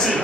sí,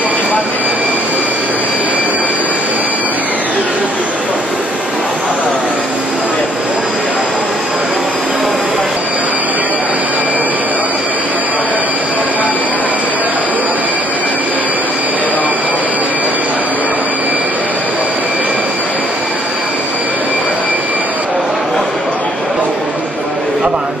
bye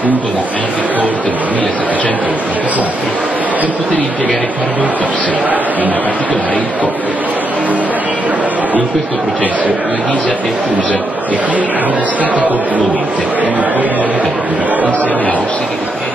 Messa a punto da Henry Ford nel 1784 per poter impiegare carbon tossico, in particolare il cocco. In questo processo la ghisa è fusa e poi rinascata continuamente in forma di verdura insieme a ossidi di pietra